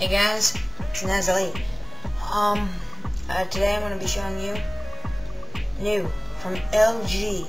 Hey guys, it's Nazali. Um, uh, today I'm going to be showing you new from LG,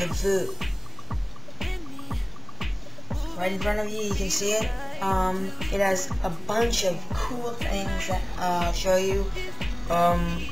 the Vu. Right in front of you, you can see it. Um, it has a bunch of cool things that I'll show you. Um,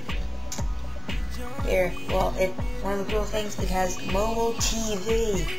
here, well, it one of the cool things it has mobile TV.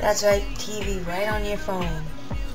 That's right, TV right on your phone,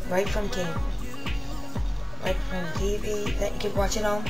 right from cable like from TV that you can watch it on.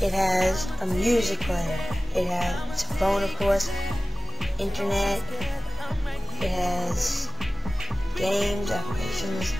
It has a music player. It has a phone, of course, internet. It has games, applications,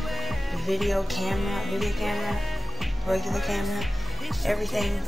video camera, video camera, regular camera, everything,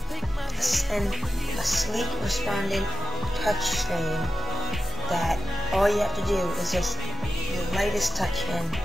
and a sleek responding touchscreen that all you have to do is just the lightest touch and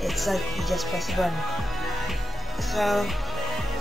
it's like you just press a button. So,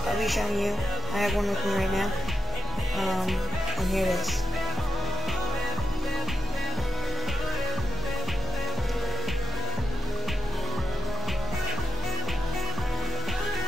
I'll be showing you. I have one with me right now. Um, and here it is.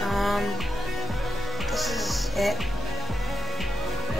Um, this is it.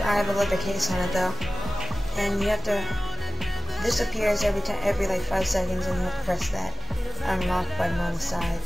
I have a leather case on it though. And you have to, this appears every time, every like 5 seconds and you have to press that unlock button on the side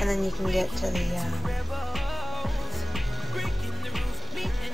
and then you can get to the um,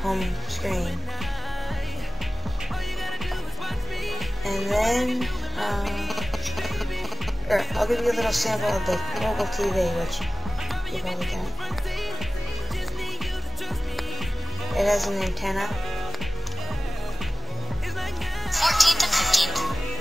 home screen. And then, uh, or I'll give you a little sample of the mobile TV, which you probably. It has an antenna. 14th and 15th.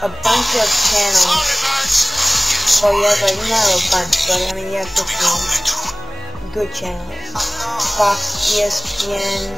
A bunch of channels. Well, you have like not a bunch, but I mean you have 15 good channels. Fox, ESPN,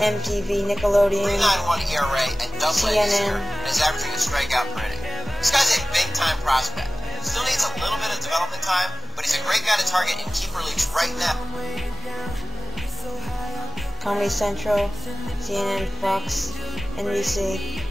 MTV, Nickelodeon. 391 ERA and double A this year, CNN. is averaging a strikeout per. This guy's a big time prospect. Still needs a little bit of development time, but he's a great guy to target in keeper leagues right now. Comedy Central, CNN, Fox, NBC.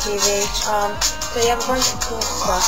MTV. Um, so you have a bunch of cool stuff.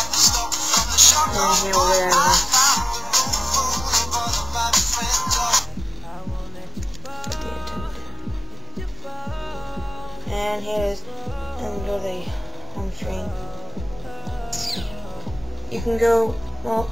And here we're at And here's and the home screen. You can go well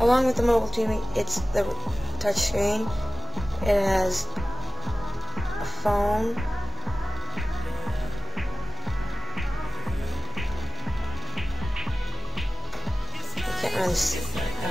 along with the mobile TV. It's the touch screen. It has a phone. It, think.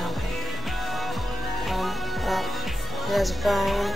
Um, well, it has a phone.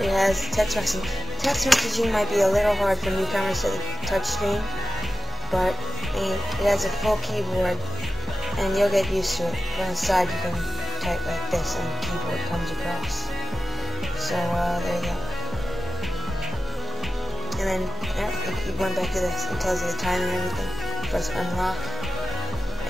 It has text messaging. Text messaging might be a little hard for newcomers to the touchscreen, but I mean, it has a full keyboard, and you'll get used to it. On the side, you can type like this, and the keyboard comes across. So, uh, there you go. And then, yeah, you went back to this, it tells you the time and everything. Press unlock.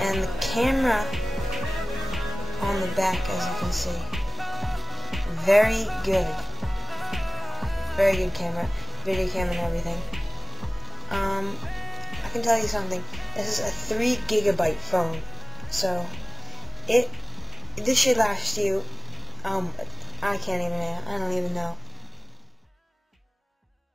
And the camera on the back, as you can see. Very good. Very good camera. Video camera and everything. Um, I can tell you something. This is a 3 gigabyte phone. So, it, this should last you, um, I can't even, I don't even know.